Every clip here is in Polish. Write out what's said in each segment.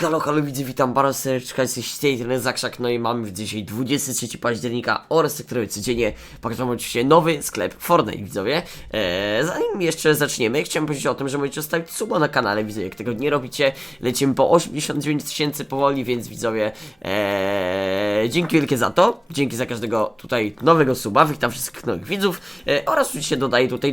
Halo, halo, widzę, witam bardzo serdecznie, z tej strony Zakrzak, no i mamy dzisiaj 23 października oraz który codziennie pokażę oczywiście nowy sklep Fortnite, widzowie. Eee, zanim jeszcze zaczniemy, chciałem powiedzieć o tym, że możecie zostawić suba na kanale, widzowie, jak tego nie robicie, lecimy po 89 tysięcy powoli, więc widzowie, eee, dzięki wielkie za to, dzięki za każdego tutaj nowego suba, witam wszystkich nowych widzów eee, oraz oczywiście dodaję tutaj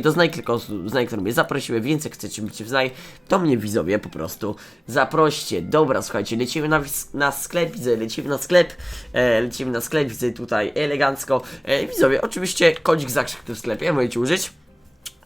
do znaj, tylko znaj, który mnie zaprosiły, więc jak chcecie być w znaj, to mnie widzowie po prostu zaproście. Dobra, słuchajcie, lecimy na, na sklep, widzę, lecimy na sklep, e, lecimy na sklep, widzę tutaj elegancko. E, widzowie, oczywiście kodzik zakrzak w sklepie możecie użyć.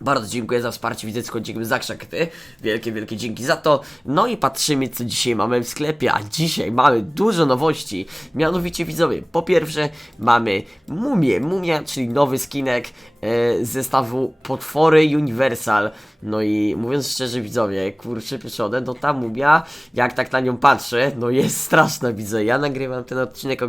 Bardzo dziękuję za wsparcie, widzę z kodzikiem zakrzak ty. Wielkie, wielkie dzięki za to. No i patrzymy, co dzisiaj mamy w sklepie. A dzisiaj mamy dużo nowości. Mianowicie widzowie, po pierwsze mamy Mumię. Mumia, czyli nowy skinek e, zestawu Potwory Universal. No i mówiąc szczerze, widzowie, kurczę pieczone, no ta mumia, jak tak na nią patrzę, no jest straszna, widzę. Ja nagrywam ten odcinek o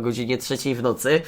godzinie trzeciej w nocy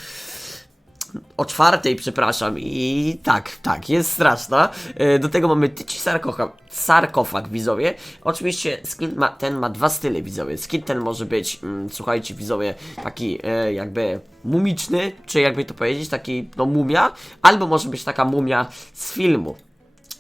o czwartej, przepraszam, i tak, tak, jest straszna. E, Do tego mamy tyci sarkofa- sarkofag, widzowie. Oczywiście skin ma, ten ma dwa style, widzowie. Skin ten może być, mm, słuchajcie, widzowie, taki e, jakby mumiczny, czy jakby to powiedzieć, taki, no mumia, albo może być taka mumia z filmu.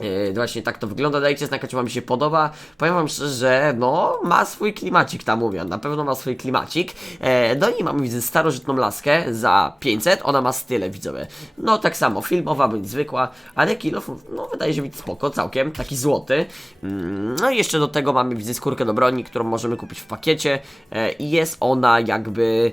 Yy, właśnie tak to wygląda, dajcie znać, czy wam się podoba. Powiem wam szczerze, że no, ma swój klimacik ta mówię, na pewno ma swój klimacik. E, no i mamy, widzę, starożytną laskę za 500, ona ma style, widzowie. No tak samo, filmowa bądź zwykła, ale kilo, no wydaje się być spoko, całkiem, taki złoty. Mm, no i jeszcze do tego mamy, widzę, skórkę do broni, którą możemy kupić w pakiecie e, i jest ona jakby...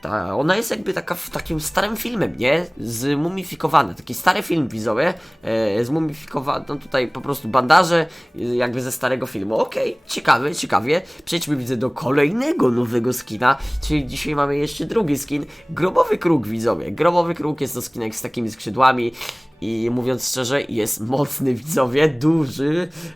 Ta, ona jest jakby taka w takim starym filmem, nie? Zmumifikowana. Taki stary film widzowie, e, zmumifikowana, no tutaj po prostu bandaże, e, jakby ze starego filmu. Okej, ciekawe, ciekawie. Przejdźmy widzę do kolejnego nowego skina, czyli dzisiaj mamy jeszcze drugi skin. Grobowy kruk widzowie. Grobowy kruk jest to skinek z takimi skrzydłami. I mówiąc szczerze, jest mocny widzowie, duży.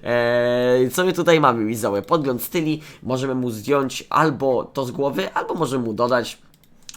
Eee, co my tutaj mamy widzowie? Podgląd styli, możemy mu zdjąć albo to z głowy, albo możemy mu dodać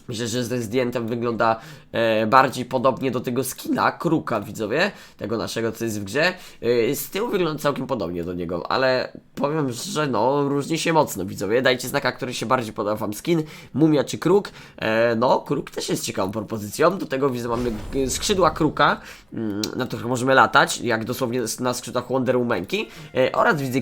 Myślę, że ze zdjętem wygląda e, bardziej podobnie do tego skina, kruka widzowie, tego naszego, co jest w grze. E, z tyłu wygląda całkiem podobnie do niego, ale powiem, że no, różni się mocno widzowie. Dajcie znaka, który się bardziej podoba wam skin, mumia czy kruk. E, no, kruk też jest ciekawą propozycją. Do tego widzę, mamy skrzydła kruka, mm, na których możemy latać, jak dosłownie na skrzydłach Wonder Womanki. E, oraz widzę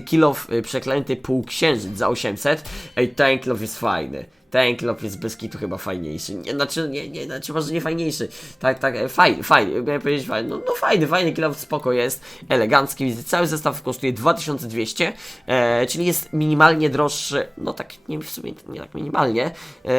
kilof e, przeklęty półksiężyc za 800. Ej, ten kilof jest fajny. Ten klop jest bez kitu chyba fajniejszy. Nie, znaczy, nie, nie, znaczy może nie fajniejszy. Tak, tak, e, fajny, fajny, miałem powiedzieć fajny. No, no fajny, fajny klop, spoko jest, elegancki. Cały zestaw kosztuje 2200, e, czyli jest minimalnie droższy, no tak, nie w sumie nie tak minimalnie, e,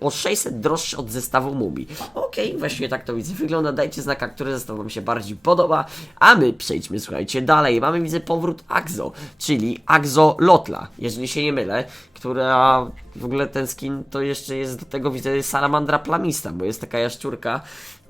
o 600 droższy od zestawu Mubi. Okej, właściwie tak to widzę. Wygląda, dajcie znaka, który zestaw Wam się bardziej podoba, a my przejdźmy, słuchajcie, dalej. Mamy, widzę, powrót Axo, czyli Axo Lotla, jeżeli się nie mylę, która w ogóle ten skin to jeszcze jest do tego widzę salamandra plamista, bo jest taka jaszczurka,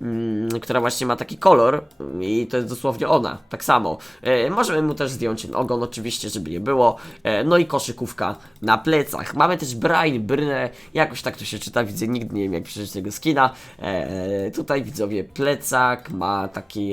mm, która właśnie ma taki kolor i to jest dosłownie ona, tak samo. E, możemy mu też zdjąć ten ogon oczywiście, żeby nie było. E, no i koszykówka na plecach. Mamy też Brain, Brynę, jakoś tak to się czyta, widzę, nigdy nie wiem jak przeczytać tego skina. E, tutaj widzowie plecak ma taki,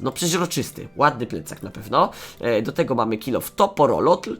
no przeźroczysty, ładny plecak na pewno. Do tego mamy kilo w Toporolotl.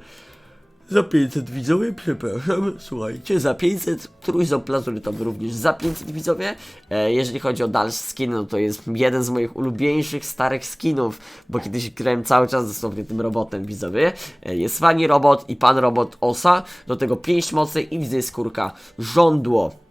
Za 500 widzowie, przepraszam, słuchajcie, za 500, trójząb plazury tam również za 500 widzowie. E, jeżeli chodzi o dalsze skiny, no to jest jeden z moich ulubieńszych starych skinów, bo kiedyś grałem cały czas dosłownie tym robotem widzowie. E, jest fani robot i pan robot Osa, do tego pięść mocy i widzę skórka żądło.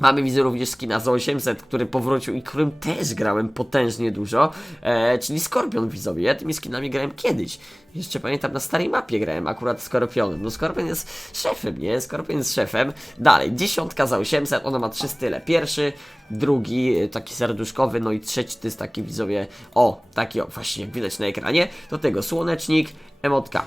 Mamy widzę również skina za 800, który powrócił i którym też grałem potężnie dużo, e, czyli Skorpion widzowie. Ja tymi skinami grałem kiedyś. Jeszcze pamiętam na starej mapie grałem akurat Skorpionem. No Skorpion jest szefem, nie? Skorpion jest szefem. Dalej, dziesiątka za 800, ona ma trzy style. Pierwszy, drugi e, taki serduszkowy, no i trzeci to jest taki widzowie, o, taki o, właśnie jak widać na ekranie. Do tego słonecznik, emotka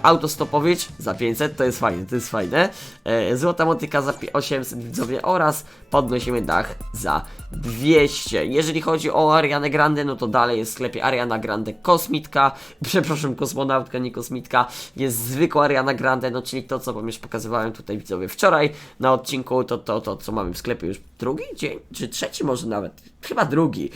autostopowicz za 500, to jest fajne, to jest fajne. E, złota motyka za pi- 800 widzowie oraz podnosimy dach za 200. Jeżeli chodzi o Arianę Grande, no to dalej jest w sklepie Ariana Grande Kosmitka, przepraszam, kosmonautka, nie kosmitka, jest zwykła Ariana Grande, no czyli to, co wam już pokazywałem tutaj widzowie wczoraj na odcinku, to to, to co mamy w sklepie już drugi dzień, czy trzeci może nawet, chyba drugi.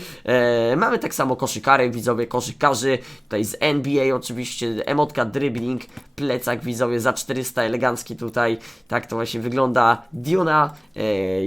E, mamy tak samo koszykary, widzowie koszykarzy, tutaj z NBA oczywiście, emotka dribble, Link, plecak widzowie za 400 elegancki tutaj, tak to właśnie wygląda, Duna,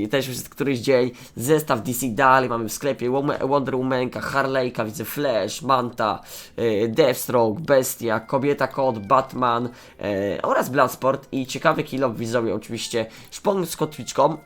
e, też już jest któryś dzień, zestaw DC dalej mamy w sklepie, Wonder Womanka, Harley'ka, widzę Flash, Manta, e, Deathstroke, Bestia, Kobieta Kot, Batman e, oraz Bloodsport. I ciekawy kill widzowie oczywiście, szpong z kotwiczką,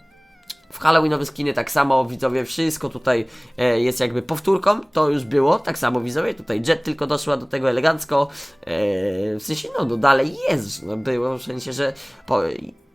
w Halloweenowe skiny tak samo, widzowie, wszystko tutaj e, jest jakby powtórką, to już było, tak samo widzowie, tutaj Jet tylko doszła do tego elegancko, e, w sensie, no, no dalej jest, no było w sensie, że po,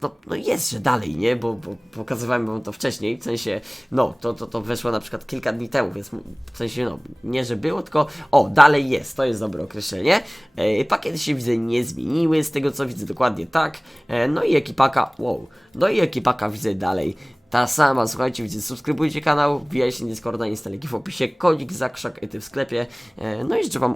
no, no jest, że dalej, nie, bo, bo pokazywałem wam to wcześniej, w sensie, no, to, to, to weszło na przykład kilka dni temu, więc w sensie, no, nie, że było, tylko, o, dalej jest, to jest dobre określenie, e, pakiety się, widzę, nie zmieniły, z tego co widzę, dokładnie tak, e, no i ekipaka, wow, no i ekipaka widzę dalej, ta sama, słuchajcie, widzicie, subskrybujcie kanał, wbijajcie na Discorda, instaliki w opisie, kodzik zakrzak ety w sklepie, e, no i życzę wam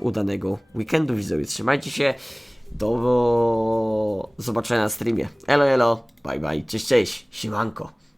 udanego weekendu, widzowie, trzymajcie się, do zobaczenia na streamie, elo elo, bye bye, cześć, cześć, siemanko.